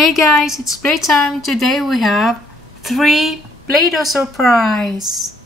Hey guys, it's playtime. Today we have three Play-Doh surprise.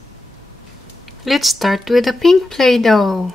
Let's start with the pink Play-Doh.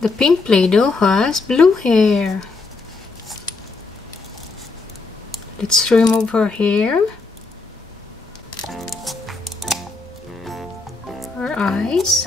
The pink Play-Doh has blue hair. Let's remove her hair. Her eyes.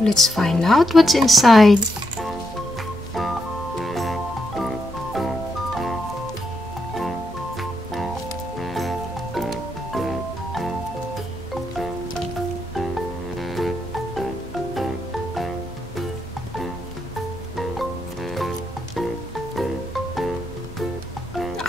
Let's find out what's inside.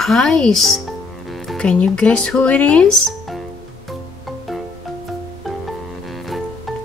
Eyes. Can you guess who it is?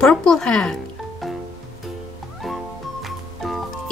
Purple hat.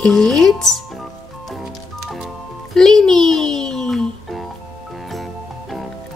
It's Linny.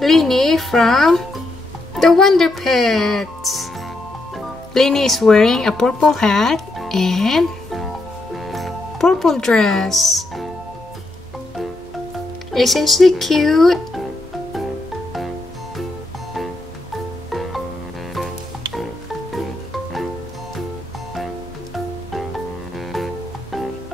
Linny from the Wonder Pets. Linny is wearing a purple hat and purple dress. Isn't she cute?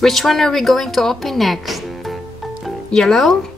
Which one are we going to open next? Yellow?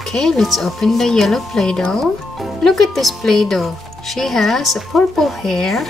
Okay, let's open the yellow Play-Doh. Look at this Play-Doh. She has a purple hair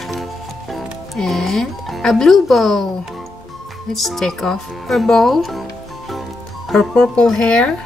and a blue bow. Let's take off her bow, her purple hair.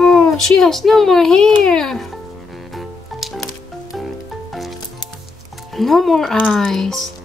Oh, she has no more hair. No more eyes.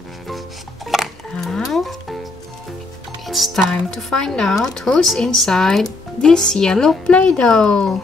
Now, it's time to find out who's inside this yellow Play-Doh.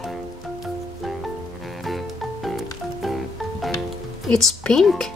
It's pink.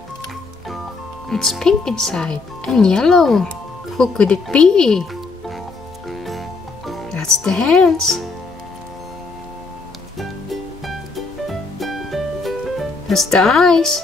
It's pink inside and yellow. Who could it be? That's the hands. That's the eyes.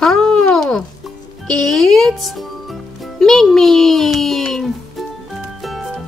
Oh, it's Ming Ming.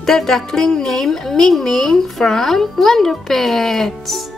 The duckling named Ming Ming from Wonder Pets.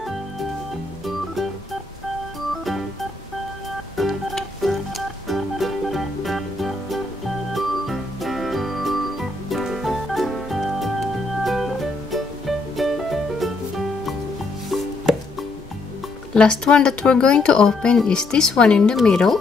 Last one that we're going to open is this one in the middle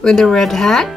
with the red hat.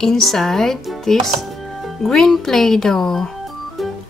Inside this green Play-Doh.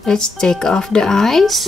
Let's take off the eyes.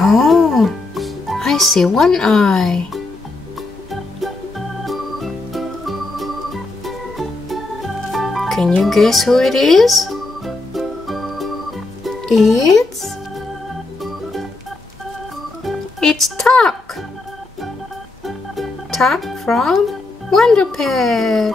Oh, I see one eye. Can you guess who it is? It's It's Tuck. Tuck from Wonder Pet.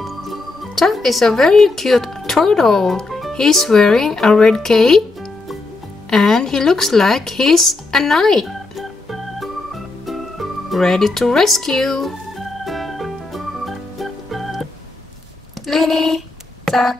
Tuck is a very cute turtle. He's wearing a red cape and he looks like he's a knight. Ready to rescue. Linny, Tuck,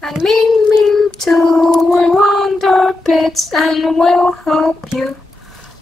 and Ming Ming too will wonder pets and we'll help you.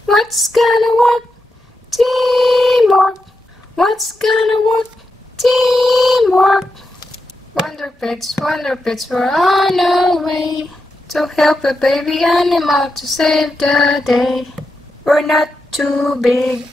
What's gonna work? Teamwork. What's gonna work? Teamwork. Wonder pets, wonder pets, we're on our way to help a baby animal to save the day. We're not too big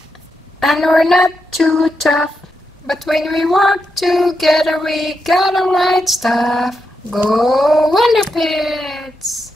and we're not too tough. But when we work together, we got the right stuff. Go Wonder Pets!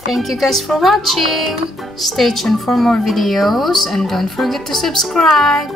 Thank you guys for watching. Stay tuned for more videos and don't forget to subscribe.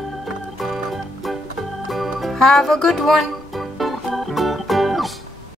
Have a good one.